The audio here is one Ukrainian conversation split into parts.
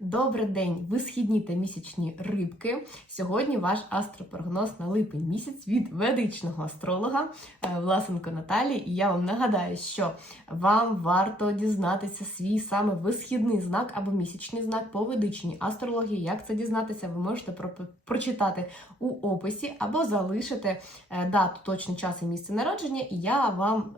Добрий день, ви східні та місячні рибки. Сьогодні ваш астропрогноз на липень місяць від ведичного астролога е, Власенко Наталії. І я вам нагадаю, що вам варто дізнатися свій саме висхідний знак або місячний знак по ведичній астрології. Як це дізнатися, ви можете про- прочитати у описі або залишити е, дату, точний час і місце народження, і я вам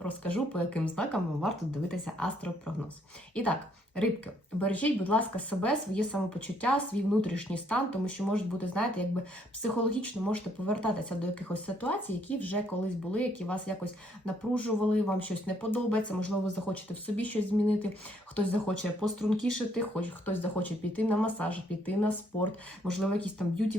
розкажу, по яким знакам вам варто дивитися астропрогноз. І так. Рибки, бережіть, будь ласка, себе, своє самопочуття, свій внутрішній стан, тому що можуть бути, знаєте, якби психологічно можете повертатися до якихось ситуацій, які вже колись були, які вас якось напружували, вам щось не подобається. Можливо, ви захочете в собі щось змінити. Хтось захоче пострункішити, хоч хтось захоче піти на масаж, піти на спорт, можливо, якісь там б'юті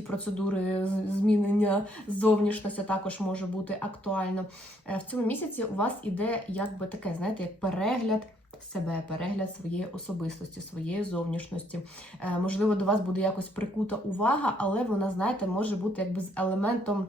процедури, змінення зовнішності також може бути актуально. Е, В цьому місяці у вас іде якби таке, знаєте, як перегляд себе, перегляд своєї особистості, своєї зовнішності. Е, можливо, до вас буде якось прикута увага, але вона, знаєте, може бути якби з елементом.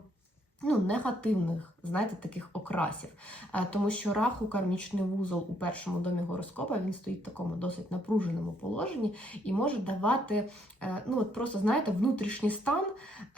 Ну, негативних, знаєте, таких окрасів. Е, Тому що раху кармічний вузол у першому домі гороскопа він стоїть в такому досить напруженому положенні і може давати, е, ну от просто знаєте, внутрішній стан.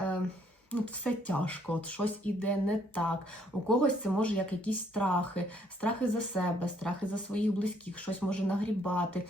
е, от все тяжко, от щось іде не так. У когось це може як якісь страхи, страхи за себе, страхи за своїх близьких, щось може нагрібати.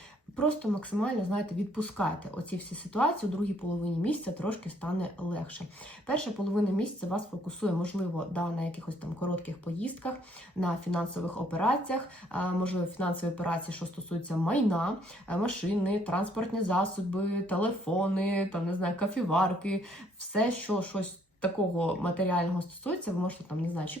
Просто максимально, знаєте, відпускайте оці всі ситуації у другій половині місяця трошки стане легше. Перша половина місяця вас фокусує, можливо, да, на якихось там коротких поїздках, на фінансових операціях, можливо, фінансові операції, що стосуються майна, е, машини, транспортні засоби, телефони, там не знаю, кафіварки, все, що щось. Такого матеріального стосується, ви можете там не знаю, чи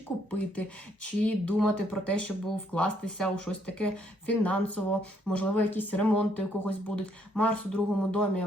купити, чи думати про те, щоб вкластися у щось таке фінансово, можливо, якісь ремонти у когось будуть. Марс у другому домі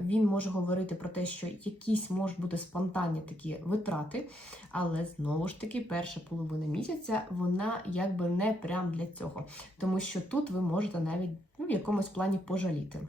він може говорити про те, що якісь можуть бути спонтанні такі витрати, але знову ж таки, перша половина місяця вона якби не прям для цього, тому що тут ви можете навіть ну, в якомусь плані пожаліти.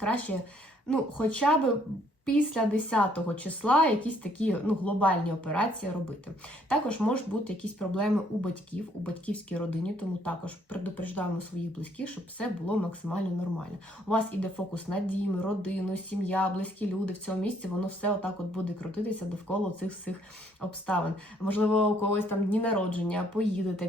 Краще, ну, хоча б. Після 10 числа якісь такі ну, глобальні операції робити. Також можуть бути якісь проблеми у батьків, у батьківській родині, тому також предупреждаємо своїх близьких, щоб все було максимально нормально. У вас іде фокус на дім, родину, сім'я, близькі люди в цьому місці, воно все отак от буде крутитися довкола цих всіх обставин. Можливо, у когось там дні народження, поїдете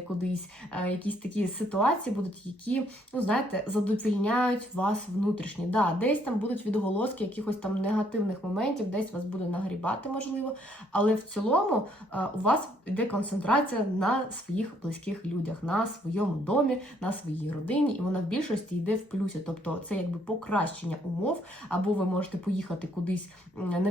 кудись, е, якісь такі ситуації будуть, які, ну знаєте, задовільняють вас внутрішні. Да, десь там будуть відголоски якихось там негативних моментів, десь вас буде нагрібати, можливо, але в цілому е, у вас йде концентрація на своїх близьких людях, на своєму домі, на своїй родині, і вона в більшості йде в плюсі. Тобто це якби покращення умов, або ви можете поїхати кудись на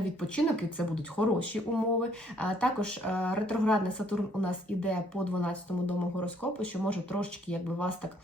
відпочинок, і це будуть хороші умови. Також е, ретроградний Сатурн у нас іде по 12-му дому гороскопу, що може трошечки якби вас так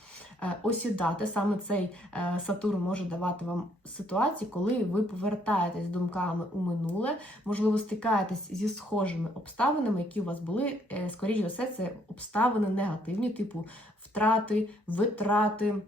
е, осідати. Саме цей е, Сатурн може давати вам ситуації, коли ви повертаєтесь думками у минуле, можливо, стикаєтесь зі схожими обставинами, які у вас були. Е, Скоріше за все, це обставини негативні, типу втрати, витрати.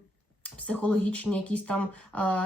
Психологічні якісь там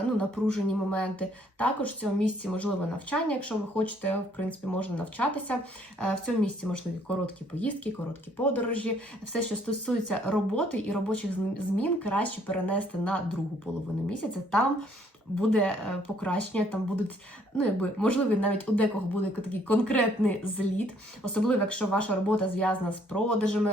ну, напружені моменти. Також в цьому місці можливе навчання, якщо ви хочете, в принципі, можна навчатися. Е, В цьому місці можливі короткі поїздки, короткі подорожі. Все, що стосується роботи і робочих змін, краще перенести на другу половину місяця. Там буде е, покращення, там будуть, ну якби можливо, навіть у декого буде такий конкретний зліт, особливо якщо ваша робота зв'язана з продажами,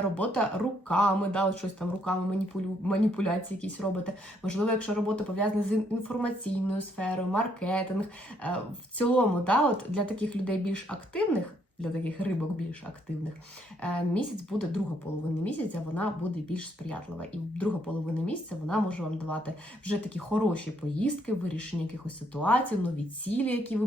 робота руками, да, от щось там руками маніпулю, маніпуляції якісь робите. Можливо, якщо робота пов'язана з інформаційною сферою, маркетинг. Е, В цілому, да, от для таких людей більш активних. Для таких рибок більш активних е, місяць буде друга половина місяця, вона буде більш сприятлива. І друга половина місяця вона може вам давати вже такі хороші поїздки, вирішення якихось ситуацій, нові цілі, які ви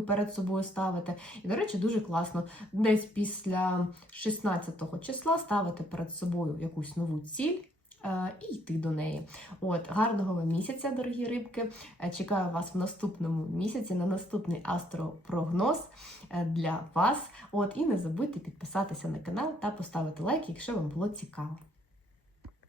перед собою ставите. І, до речі, дуже класно десь після 16 числа ставити перед собою якусь нову ціль. Е, І йти до неї. От, гарного вам місяця, дорогі рибки. Е, Чекаю вас в наступному місяці на наступний астропрогноз е, для вас. От, і не забудьте підписатися на канал та поставити лайк, якщо вам було цікаво.